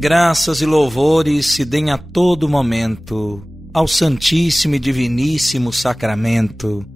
Graças e louvores se deem a todo momento ao Santíssimo e Diviníssimo Sacramento.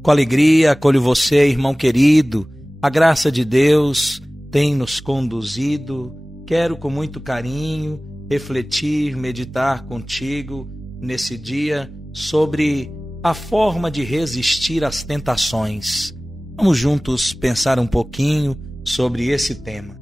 Com alegria acolho você, irmão querido. A graça de Deus tem nos conduzido. Quero com muito carinho refletir, meditar contigo nesse dia sobre a forma de resistir às tentações. Vamos juntos pensar um pouquinho sobre esse tema.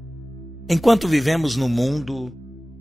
Enquanto vivemos no mundo,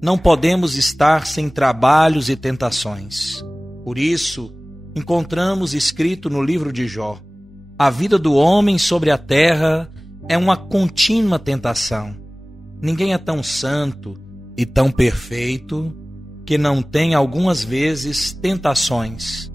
não podemos estar sem trabalhos e tentações. Por isso, encontramos escrito no livro de Jó: a vida do homem sobre a terra é uma contínua tentação. Ninguém é tão santo e tão perfeito que não tem algumas vezes tentações.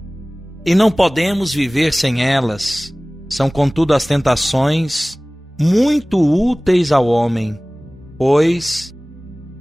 E não podemos viver sem elas. São, contudo, as tentações muito úteis ao homem, pois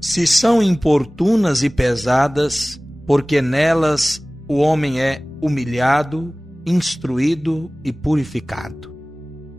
se são importunas e pesadas, porque nelas o homem é humilhado, instruído e purificado.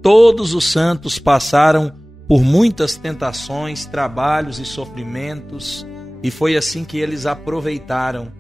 Todos os santos passaram por muitas tentações, trabalhos e sofrimentos, e foi assim que eles aproveitaram.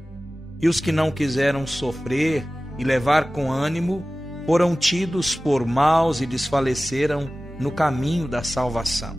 E os que não quiseram sofrer e levar com ânimo foram tidos por maus e desfaleceram no caminho da salvação.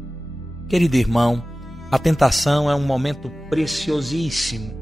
Querido irmão, a tentação é um momento preciosíssimo.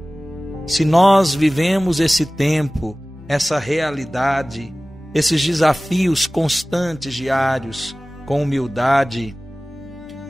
Se nós vivemos esse tempo, essa realidade, esses desafios constantes, diários, com humildade,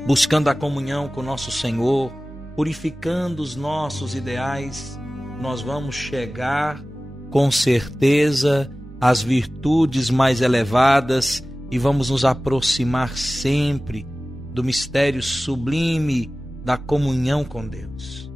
buscando a comunhão com nosso Senhor, purificando os nossos ideais, nós vamos chegar com certeza às virtudes mais elevadas e vamos nos aproximar sempre do mistério sublime da comunhão com Deus.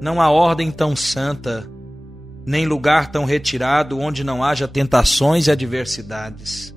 Não há ordem tão santa, nem lugar tão retirado onde não haja tentações e adversidades.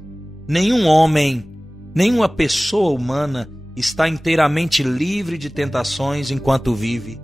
Nenhum homem, nenhuma pessoa humana está inteiramente livre de tentações enquanto vive,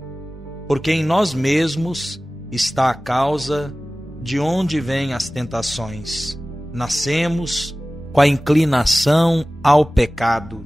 porque em nós mesmos está a causa de onde vêm as tentações. Nascemos com a inclinação ao pecado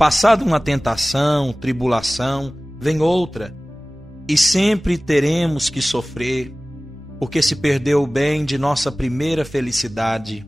Passada uma tentação, tribulação, vem outra, e sempre teremos que sofrer, porque se perdeu o bem de nossa primeira felicidade.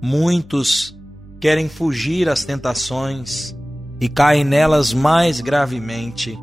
Muitos querem fugir às tentações e caem nelas mais gravemente.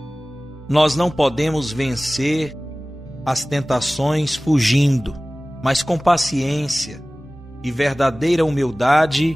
Nós não podemos vencer as tentações fugindo, mas com paciência e verdadeira humildade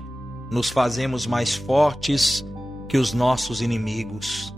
nos fazemos mais fortes que os nossos inimigos.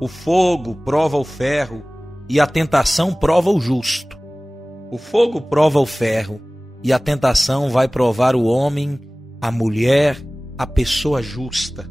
O fogo prova o ferro e a tentação prova o justo. O fogo prova o ferro e a tentação vai provar o homem, a mulher, a pessoa justa.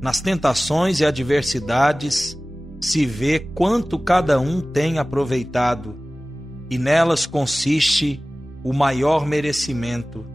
Nas tentações e adversidades se vê quanto cada um tem aproveitado, e nelas consiste o maior merecimento,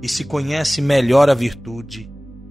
e se conhece melhor a virtude.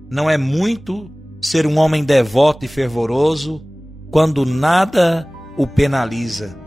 Não é muito ser um homem devoto e fervoroso quando nada o penaliza.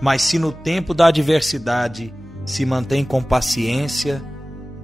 Mas se no tempo da adversidade se mantém com paciência,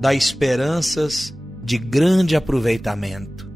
dá esperanças de grande aproveitamento.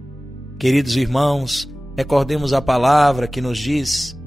Queridos irmãos, recordemos a palavra que nos diz: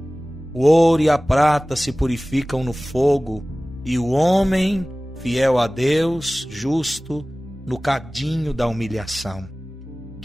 o ouro e a prata se purificam no fogo, e o homem, fiel a Deus, justo, no cadinho da humilhação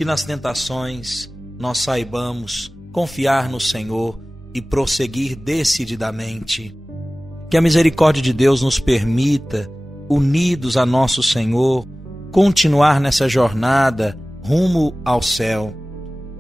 que nas tentações nós saibamos confiar no Senhor e prosseguir decididamente. Que a misericórdia de Deus nos permita, unidos a nosso Senhor, continuar nessa jornada rumo ao céu.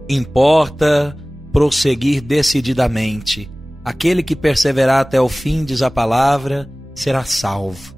Importa prosseguir decididamente. Aquele que perseverar até o fim, diz a palavra, será salvo.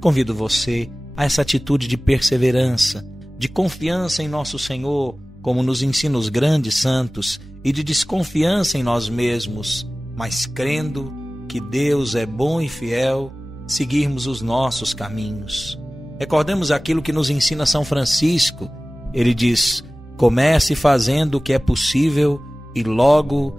Convido você a essa atitude de perseverança de confiança em nosso Senhor, como nos ensina os grandes santos, e de desconfiança em nós mesmos, mas crendo que Deus é bom e fiel, seguirmos os nossos caminhos. Recordemos aquilo que nos ensina São Francisco. Ele diz: comece fazendo o que é possível e logo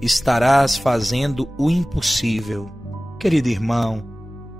estarás fazendo o impossível. Querido irmão,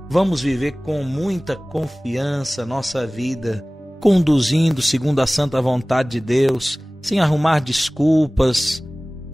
vamos viver com muita confiança nossa vida, conduzindo segundo a santa vontade de Deus, sem arrumar desculpas,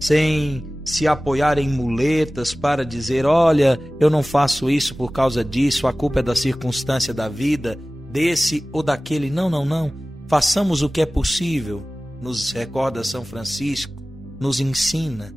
sem se apoiar em muletas para dizer: olha, eu não faço isso por causa disso, a culpa é da circunstância da vida, desse ou daquele. Não, não, não. Façamos o que é possível, nos recorda São Francisco, nos ensina,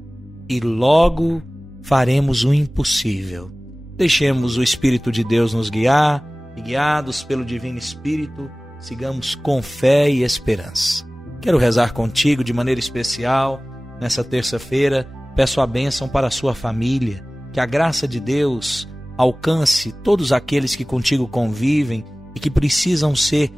e logo faremos o impossível. Deixemos o Espírito de Deus nos guiar, e guiados pelo Divino Espírito, sigamos com fé e esperança. Quero rezar contigo de maneira especial nessa terça-feira. Peço a bênção para a sua família, que a graça de Deus alcance todos aqueles que contigo convivem e que precisam ser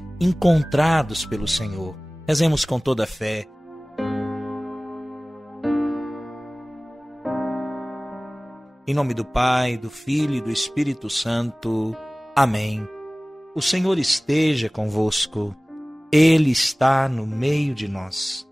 encontrados pelo Senhor. Rezemos com toda a fé. Em nome do Pai, do Filho e do Espírito Santo. Amém. O Senhor esteja convosco. Ele está no meio de nós.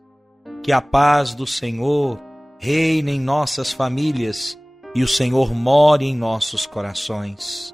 Que a paz do Senhor reine em nossas famílias e o Senhor more em nossos corações.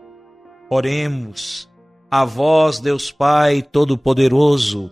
Oremos a vós, Deus Pai Todo-Poderoso,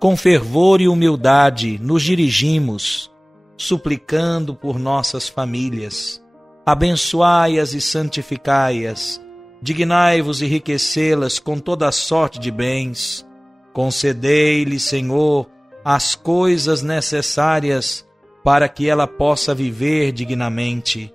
com fervor e humildade nos dirigimos, suplicando por nossas famílias. Abençoai-as e santificai-as, dignai-vos enriquecê-las com toda sorte de bens. Concedei-lhe, Senhor, as coisas necessárias para que ela possa viver dignamente.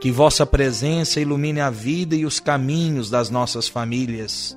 Que vossa presença ilumine a vida e os caminhos das nossas famílias,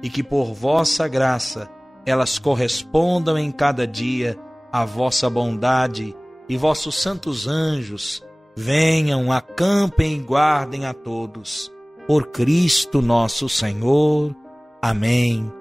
e que por vossa graça elas correspondam em cada dia à vossa bondade, e vossos santos anjos venham, acampem e guardem a todos. Por Cristo nosso Senhor. Amém.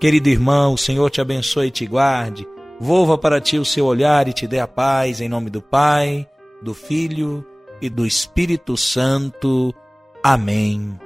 Querido irmão, o Senhor te abençoe e te guarde Volva para ti o seu olhar e te dê a paz, em nome do Pai, do Filho e do Espírito Santo. Amém.